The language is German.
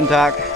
Guten Tag.